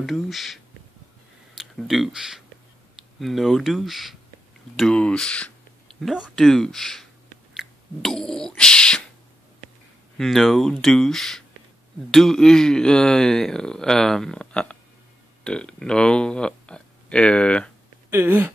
douche, douche, no douche, douche, no douche, douche, no douche, douche, uh, um, uh, no, uh, uh, uh